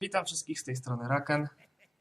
Witam wszystkich z tej strony Raken.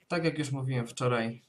Tak jak już mówiłem wczoraj,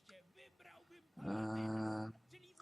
e,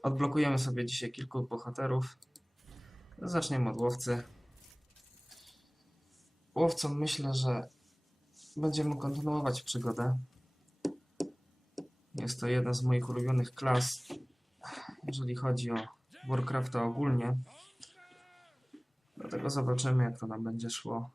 odblokujemy sobie dzisiaj kilku bohaterów. Zaczniemy od łowcy. Łowcą myślę, że będziemy kontynuować przygodę. Jest to jeden z moich ulubionych klas, jeżeli chodzi o Warcrafta ogólnie. Dlatego zobaczymy, jak to nam będzie szło.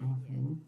Mhm.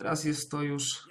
Teraz jest to już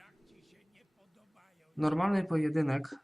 normalny pojedynek,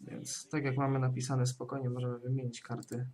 więc tak jak mamy napisane, spokojnie możemy wymienić karty.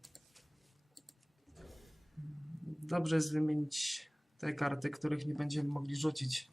Dobrze jest wymienić te karty, których nie będziemy mogli rzucić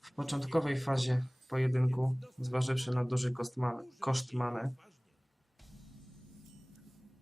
w początkowej fazie pojedynku, zważywszy na duży koszt many. Koszt many.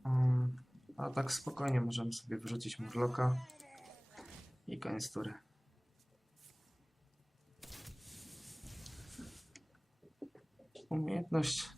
Um, a tak spokojnie możemy sobie wrzucić Murloka i koniec tury. Umiejętność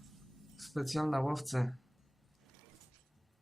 specjalna łowcy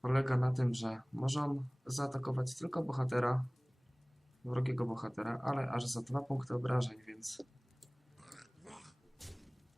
polega na tym, że może on zaatakować tylko bohatera, wrogiego bohatera, ale aż za dwa punkty obrażeń, więc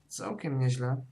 całkiem nieźle.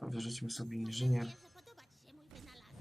Wyrzućmy sobie inżynier.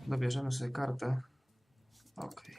Dobierzemy sobie kartę. Okej.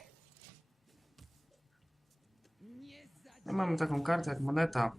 My mamy taką kartę jak moneta.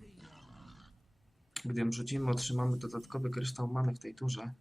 Gdy ją rzucimy, otrzymamy dodatkowy kryształ many w tej turze.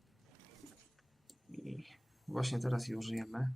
I właśnie teraz jej użyjemy.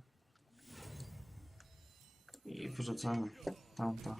I wyrzucamy tamto.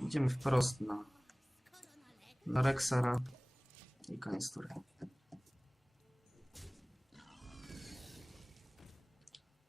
Idziemy wprost na, na Rexara i koniec tury.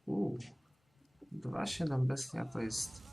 Uuu. 2,7 bestia to jest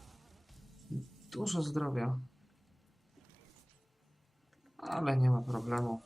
dużo zdrowia. Ale nie ma problemu.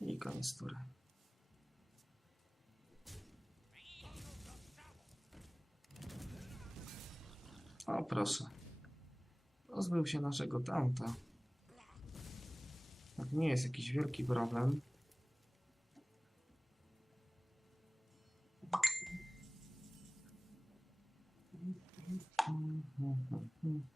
I koniec tury. O proszę. Pozbył się naszego tamta. To nie jest jakiś wielki problem.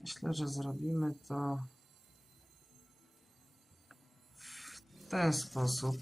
Myślę, że zrobimy to w ten sposób.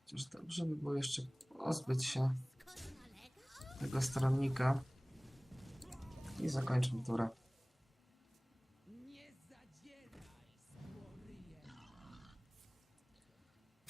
Chociaż dobrze by było jeszcze pozbyć się tego stronnika i zakończmy turę.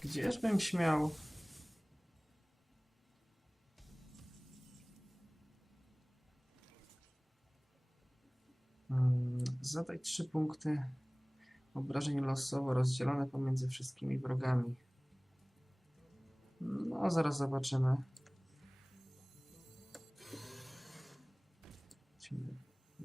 Gdzieżbym śmiał Zadaj trzy punkty obrażeń losowo rozdzielone pomiędzy wszystkimi wrogami. No, zaraz zobaczymy.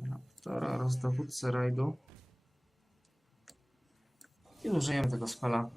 Raptora oraz dowódcę rajdu. I użyjemy tego spela.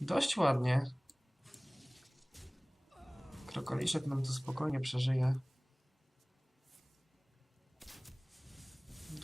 Dość ładnie. Krokoliszek nam to spokojnie przeżyje.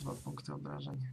Dwa punkty obrażeń.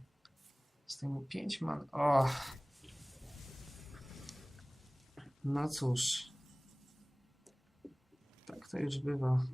Zdejmu 5 man. O! No cóż. Tak to już bywa.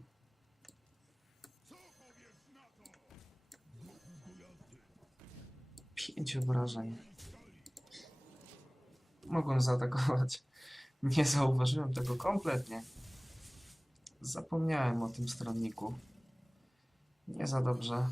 Pięć obrażeń. Mogłem zaatakować. Nie zauważyłem tego kompletnie. Zapomniałem o tym stronniku. Nie za dobrze.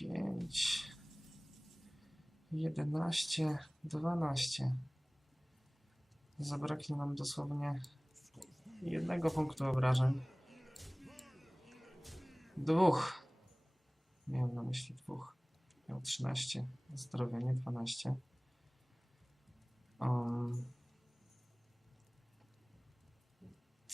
5, 11, 12. Zabraknie nam dosłownie jednego punktu obrażeń. Dwóch. Miałem na myśli dwóch. Miał 13 zdrowia, nie 12. Um,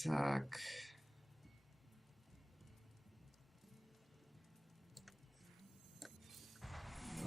tak.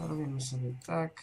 Zrobimy sobie tak.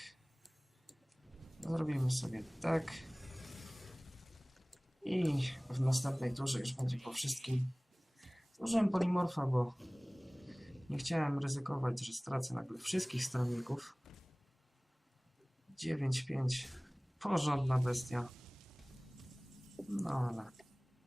Zrobimy sobie tak. I w następnej turze już będzie po wszystkim. Użyłem polimorfa, bo nie chciałem ryzykować, że stracę nagle wszystkich stronników. 9-5. Porządna bestia. No ale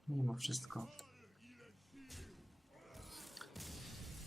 mimo wszystko.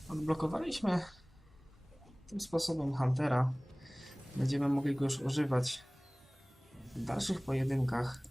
Odblokowaliśmy tym sposobem Huntera. Będziemy mogli go już używać w dalszych pojedynkach.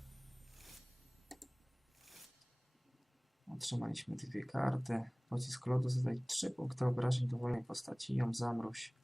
Otrzymaliśmy dwie karty. Pocisk lodu zadaje 3 punkty obrażeń dowolnej postaci i ją zamroź.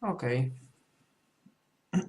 Okej.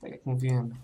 tak jak mówiłem,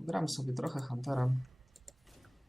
gram sobie trochę Hunterem.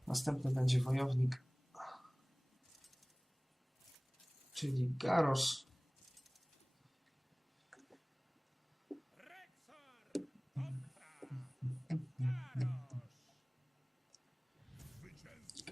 Następny będzie wojownik, czyli Garosz.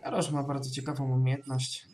Garosz ma bardzo ciekawą umiejętność.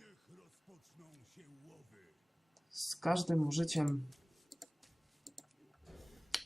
Z każdym użyciem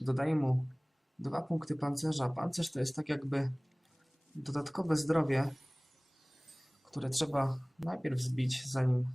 dodaje mu dwa punkty pancerza. Pancerz to jest tak jakby dodatkowe zdrowie, które trzeba najpierw zbić, zanim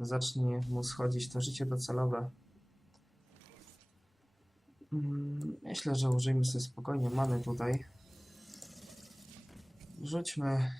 zacznie mu schodzić to życie docelowe. Mm, Myślę, że użyjmy sobie spokojnie many tutaj. Rzućmy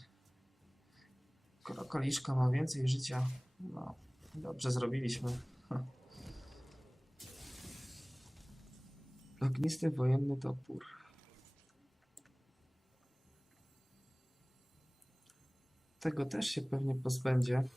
Krokoliszka ma więcej życia. No, dobrze zrobiliśmy. Ognisty wojenny topór. Tego też się pewnie pozbędzie.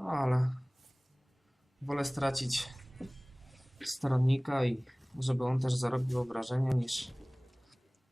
No, ale wolę stracić stronnika i żeby on też zarobił obrażenia niż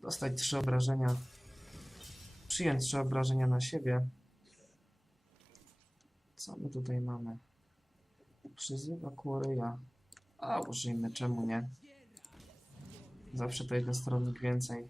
dostać trzy obrażenia przyjąć trzy obrażenia na siebie. Co my tutaj mamy? Przyzywa Kłoryja. A, użyjmy, czemu nie? Zawsze to jeden stronnik więcej.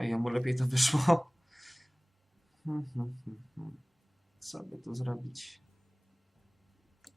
O, jemu lepiej to wyszło. Hmm, hmm, hmm. Co by tu zrobić?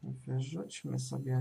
Wyrzućmy sobie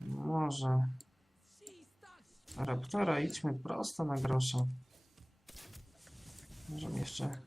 może Raptora idźmy prosto na grosza. Możemy jeszcze.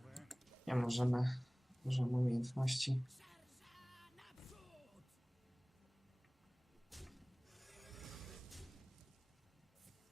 Nie możemy. Możemy umiejętności.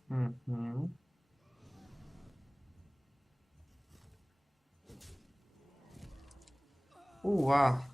Mhm. Uła.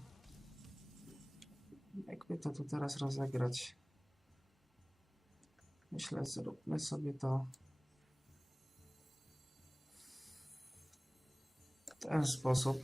Jakby to tu teraz rozegrać? Myślę, zróbmy sobie to w ten sposób.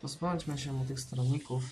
Pozbądźmy się mu tych stronników.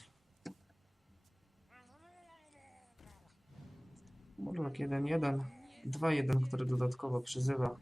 Murloc 1-1, 2-1, który dodatkowo przyzywa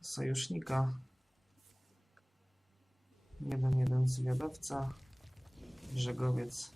sojusznika. 1-1 zwiadowca. Brzegowiec.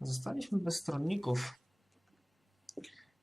Zostaliśmy bez stronników.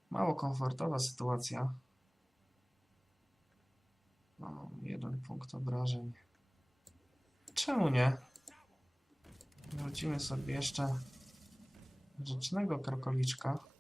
Mało komfortowa sytuacja. No, jeden punkt obrażeń. Czemu nie? Wrócimy sobie jeszcze rzecznego krokoliczka.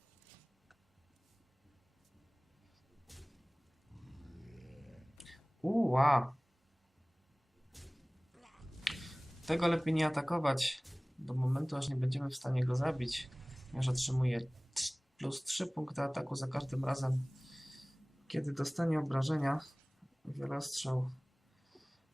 Uła! Tego lepiej nie atakować do momentu, aż nie będziemy w stanie go zabić. Ponieważ otrzymuje trz- plus 3 punkty ataku za każdym razem, kiedy dostanie obrażenia. Wielostrzał.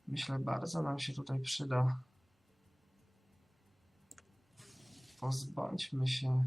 Myślę, bardzo nam się tutaj przyda. Pozbądźmy się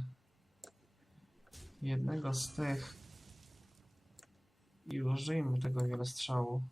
jednego z tych i użyjmy tego wielostrzału.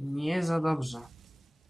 Nie za dobrze.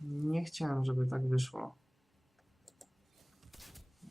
Nie chciałem, żeby tak wyszło.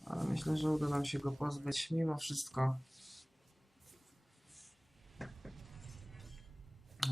Ale myślę, że uda nam się go pozbyć mimo wszystko.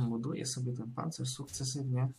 Buduję sobie ten pancerz sukcesywnie.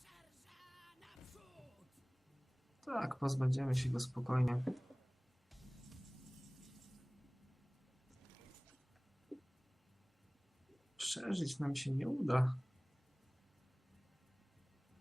Tak, pozbędziemy się go spokojnie. Przeżyć nam się nie uda.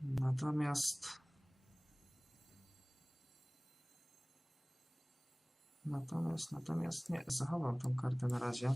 Natomiast Natomiast, natomiast nie, zachowam tą kartę na razie.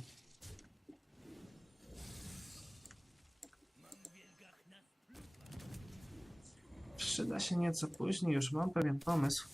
Przyda się nieco później, już mam pewien pomysł.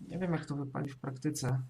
Nie wiem jak to wypali w praktyce.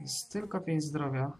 Jest tylko 5 zdrowia.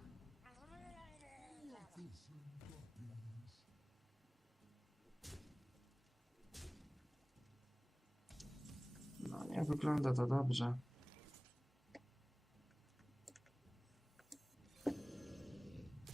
No nie wygląda to dobrze.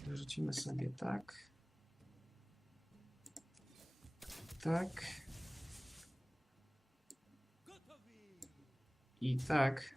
Wyrzucimy sobie tak. Tak. I tak.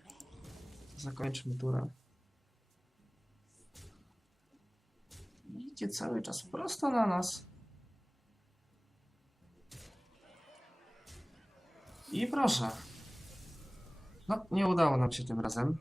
Zakończmy turę. Idzie cały czas prosto na nas. I proszę. No, nie udało nam się tym razem.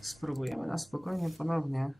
Spróbujemy na spokojnie ponownie.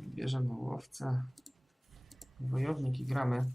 Bierzemy łowcę, wojownik i gramy.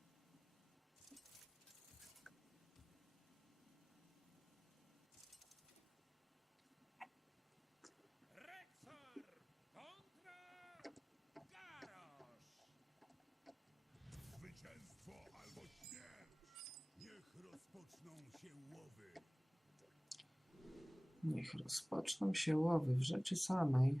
Rozpoczną się łowy w rzeczy samej.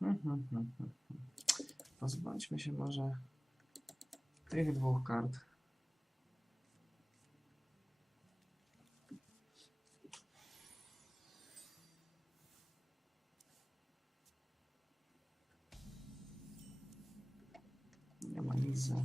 Hmm, hmm, hmm. Pozbądźmy się może tych dwóch kart. Nie ma nic za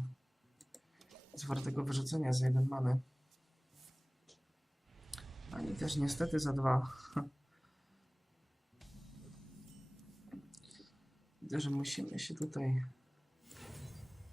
z wartego wyrzucenia za jeden mamy. Też niestety za dwa. Widzę, że musimy się tutaj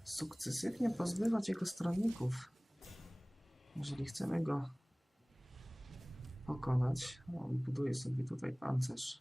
sukcesywnie pozbywać jego stronników. Jeżeli chcemy go pokonać, on buduje sobie tutaj pancerz.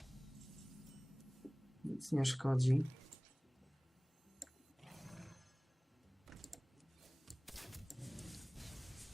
Nic nie szkodzi.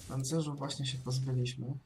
Pancerzu właśnie się pozbyliśmy.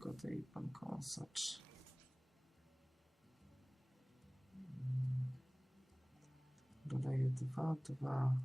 Tylko tej pan kąsacz. Dodaję dwa, dwa.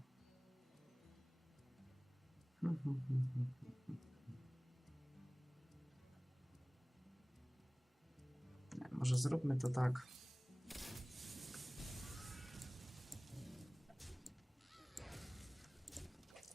Nie, Może zróbmy to tak.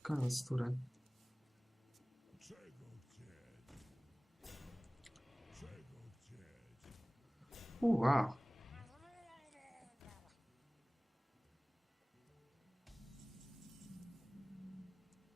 Koniec. Uła.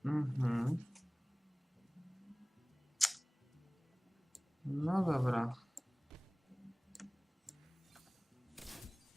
Mhm. No dobra.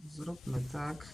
Zróbmy tak.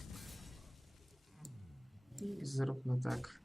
I zróbmy tak.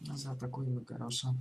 No, Zaatakujmy Garosza.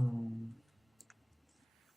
Hmm.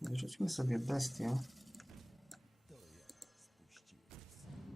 Wyrzućmy sobie bestię.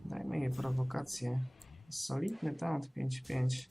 Dajmy jej prowokację. Solidny taunt 5-5.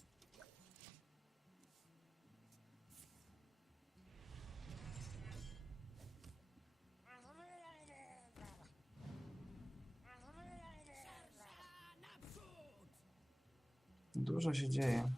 Dużo się dzieje.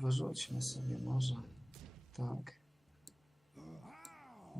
Wyrzućmy sobie może. Tak.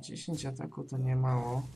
10 ataku to nie mało.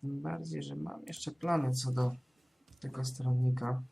Tym bardziej, że mam jeszcze plany co do tego stronnika.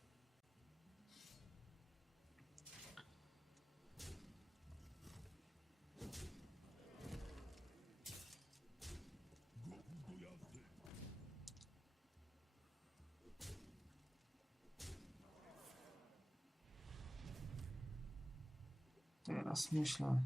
Teraz myślę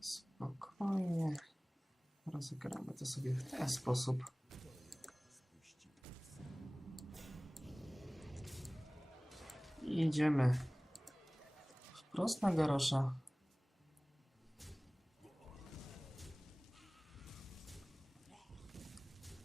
spokojnie. Rozegramy to sobie w ten sposób. I idziemy wprost na garosza.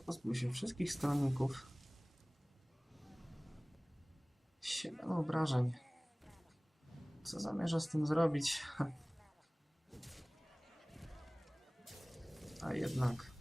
Pozbył się wszystkich stronników. Siedem obrażeń. Co zamierza z tym zrobić? A jednak.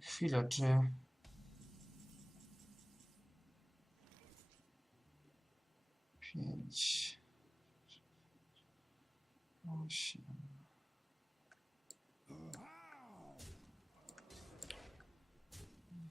Chwila, czy. Pięć. Osiem.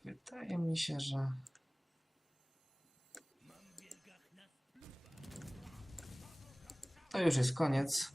Wydaje mi się, że. To już jest koniec.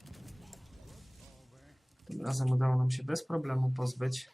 Tym razem udało nam się bez problemu pozbyć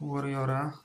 Warriora.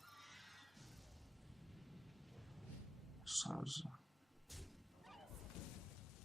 Szarża.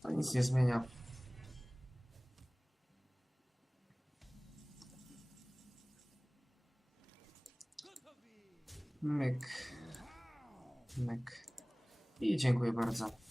To nic nie zmienia. Myk. Myk. I dziękuję bardzo.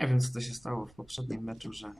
Nie wiem, co to się stało w poprzednim meczu, że,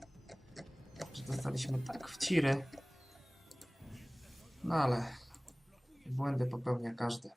że dostaliśmy tak w ciry. No ale błędy popełnia każdy.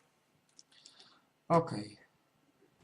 Ok.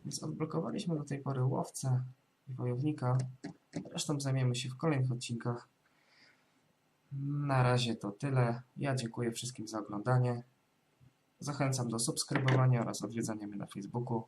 Więc odblokowaliśmy do tej pory łowcę i wojownika. Zresztą zajmiemy się w kolejnych odcinkach. Na razie to tyle. Ja dziękuję wszystkim za oglądanie. Zachęcam do subskrybowania oraz odwiedzania mnie na Facebooku.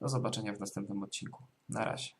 Do zobaczenia w następnym odcinku. Na razie.